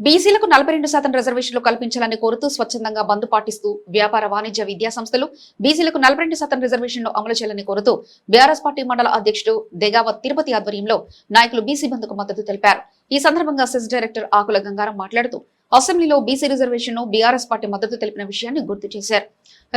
బీసీలకు నలభై రెండు శాతం రిజర్వేషన్లు కల్పించాలని కోరుతూ స్వచ్ఛందంగా బంద్ పాటిస్తూ వ్యాపార వాణిజ్య విద్యా సంస్థలు బీసీలకు నలభై రెండు శాతం రిజర్వేషన్లు అమలు చేయాలని కోరుతూ బీఆర్ఎస్ పార్టీ మండల అధ్యక్షుడు దెగావత్ తిరుపతి ఆధ్వర్యంలో నాయకులు బీసీ బంద్కు మద్దతు తెలిపారు. ఈ సందర్భంగా సెస్ డైరెక్టర్ ఆకుల గంగారం మాట్లాడుతూ అసెంబ్లీలో బీసీ రిజర్వేషన్ను బీఆర్ఎస్ పార్టీ మద్దతు తెలిపిన విషయాన్ని గుర్తు చేశారు.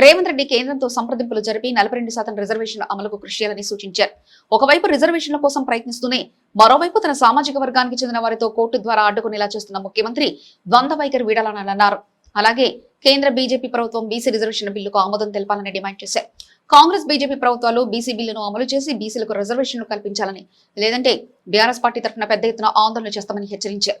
రేవంత్ రెడ్డి కేంద్రంతో సంప్రదింపులు జరిపి నలభై రెండు శాతం రిజర్వేషన్ల అమలుకు కృషి చేయాలని సూచించారు. ఒకవైపు రిజర్వేషన్ల కోసం ప్రయత్నిస్తూనే మరోవైపు తన సామాజిక వర్గానికి చెందిన వారితో కోర్టు ద్వారా అడ్డుకునేలా చేస్తున్న ముఖ్యమంత్రి ద్వంద్వ వైఖరి వీడాలని అన్నారు అలాగే కేంద్ర బీజేపీ ప్రభుత్వం బీసీ రిజర్వేషన్ బిల్లుకు ఆమోదం తెలపాలని డిమాండ్ చేశారు. కాంగ్రెస్ బీజేపీ ప్రభుత్వాలు బీసీ బిల్లును అమలు చేసి బీసీలకు రిజర్వేషన్లు కల్పించాలని లేదంటే బీఆర్ఎస్ పార్టీ తరఫున పెద్ద ఎత్తున ఆందోళన చేస్తామని హెచ్చరించారు.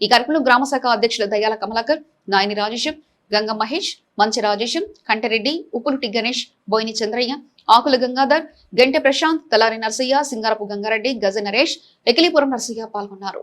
ఈ కార్యక్రమంలో గ్రామ శాఖ అధ్యక్షులు దయ్యాల కమలాకర్ నాయని రాజేశం గంగ మహేష్ మంచి రాజేశం కంటరెడ్డి ఉప్పులుటి గణేష్ బోయిని చంద్రయ్య ఆకుల గంగాధర్ గంటె ప్రశాంత్ తలారి నర్సయ్య సింగారపు గంగారెడ్డి గజ నరేష్ ఎకిలీపురం నర్సయ్య పాల్గొన్నారు.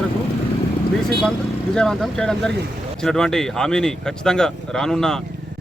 వరకు బీసీ బంద్ విజయవంతం చేయడం జరిగింది. ఇచ్చినటువంటి హామీని ఖచ్చితంగా రానున్న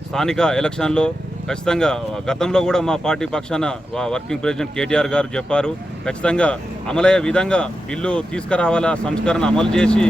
స్థానిక ఎలక్షన్లో ఖచ్చితంగా గతంలో కూడా మా పార్టీ పక్షాన వా- వర్కింగ్ ప్రెసిడెంట్ కేటీఆర్ గారు చెప్పారు ఖచ్చితంగా అమలయ్యే విధంగా బిల్లు తీసుకురావాలా సంస్కరణ అమలు చేసి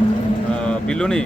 బిల్లుని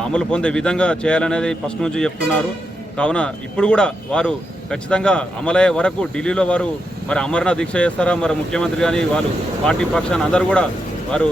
అమలు పొందే విధంగా చేయాలనేది ఫస్ట్ నుంచి చెప్తున్నారు. కావున ఇప్పుడు కూడా వారు ఖచ్చితంగా అమలయ్యే వరకు ఢిల్లీలో వారు మరి అమరణ దీక్ష చేస్తారా మరి ముఖ్యమంత్రి కానీ వాళ్ళు పార్టీ పక్షాన అందరూ కూడా వారు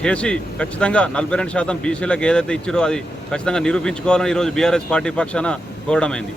చేసి ఖచ్చితంగా నలభై రెండు శాతం బీసీలకు ఏదైతే ఇచ్చారో అది ఖచ్చితంగా నిరూపించుకోవాలని ఈరోజు బీఆర్ఎస్ పార్టీ పక్షాన కోరడమైంది.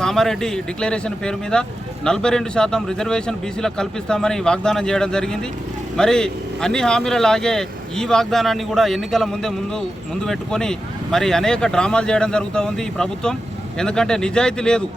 కామారెడ్డి డిక్లరేషన్ పేరు మీద నలభై రెండు శాతం రిజర్వేషన్ బీసీలకు కల్పిస్తామని వాగ్దానం చేయడం జరిగింది. మరి అన్ని హామీలలాగే ఈ వాగ్దానాన్ని కూడా ఎన్నికల ముందే ముందు ముందు పెట్టుకొని మరి అనేక డ్రామాలు చేయడం జరుగుతూ ఉంది ఈ ప్రభుత్వం. ఎందుకంటే నిజాయితీ లేదు.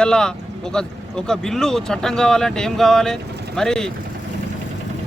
ఇలా ఒక ఒక బిల్లు చట్టం కావాలంటే ఏం కావాలి? మరి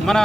మన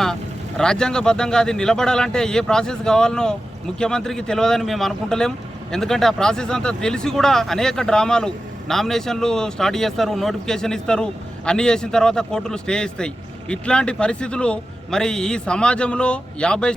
రాజ్యాంగబద్ధంగా అది నిలబడాలంటే ఏ ప్రాసెస్ కావాలనో ముఖ్యమంత్రికి తెలియదని మేము అనుకుంటలేం ఎందుకంటే ఆ ప్రాసెస్ అంతా తెలిసి కూడా అనేక డ్రామాలు నామినేషన్లు స్టార్ట్ చేస్తారు నోటిఫికేషన్ ఇస్తారు అన్నీ చేసిన తర్వాత కోర్టులు స్టే ఇస్తాయి ఇట్లాంటి పరిస్థితులు మరి ఈ సమాజంలో యాభై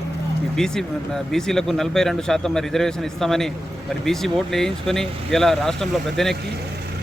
బీసీ బీసీలకు నలభై రెండు శాతం మరి రిజర్వేషన్ ఇస్తామని మరి బీసీ ఓట్లు వేయించుకొని ఇలా రాష్ట్రంలో పెద్దనెక్కి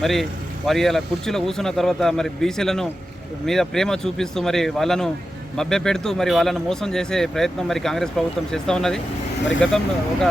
మరి వారి ఇలా కుర్చీలో కూర్చున్న తర్వాత మరి బీసీలను మీద ప్రేమ చూపిస్తూ మరి వాళ్ళను మభ్యపెడుతూ మరి వాళ్ళను మోసం చేసే ప్రయత్నం మరి కాంగ్రెస్ ప్రభుత్వం చేస్తూ ఉన్నది. మరి గతం ఒక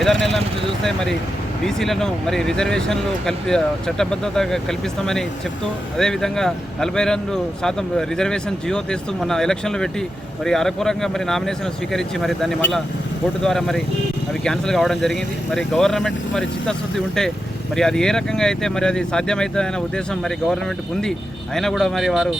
ఐదారు నెలల నుంచి చూస్తే మరి బీసీలను మరి రిజర్వేషన్లు కల్పి చట్టబద్ధత కల్పిస్తామని చెప్తూ అదేవిధంగా నలభై రెండు శాతం రిజర్వేషన్ జియో తెస్తూ మన ఎలక్షన్లు పెట్టి మరి అరకూరంగా మరి నామినేషన్ స్వీకరించి మరి దాన్ని మళ్ళా కోర్టు ద్వారా మరి అవి క్యాన్సిల్ కావడం జరిగింది. మరి గవర్నమెంట్కి మరి చిత్తశుద్ధి ఉంటే మరి అది ఏ రకంగా అయితే మరి అది సాధ్యమవుతుందనే ఉద్దేశం మరి గవర్నమెంట్కి ఉంది. అయినా కూడా మరి వారు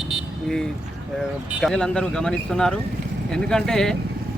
ఈ ప్రజలందరూ గమనిస్తున్నారు. ఎందుకంటే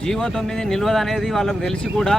జీవో తొమ్మిది నిల్వదనేది వాళ్ళకు తెలిసి కూడా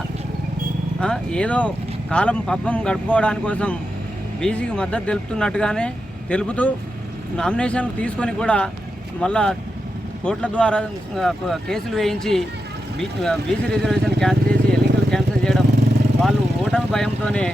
ఏదో కాలం పబ్బం గడుపుకోవడానికి కోసం బీసీకి మద్దతు తెలుపుతున్నట్టుగానే తెలుపుతూ నామినేషన్లు తీసుకొని కూడా మళ్ళా కోర్టుల ద్వారా కేసులు వేయించి బీ బీసీ రిజర్వేషన్ క్యాన్సిల్ చేసి ఎన్నికలు క్యాన్సిల్ చేయడం వాళ్ళు ఓటమి భయంతోనే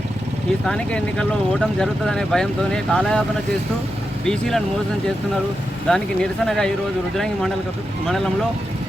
ఈ స్థానిక ఎన్నికల్లో ఓటమి జరుగుతుందనే భయంతోనే కాలయాపన చేస్తూ బీసీలను మోసం చేస్తున్నారు. దానికి నిరసనగా ఈరోజు రుద్రంగి మండల మండలంలో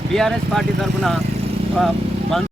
బీఆర్ఎస్ పార్టీ తరఫున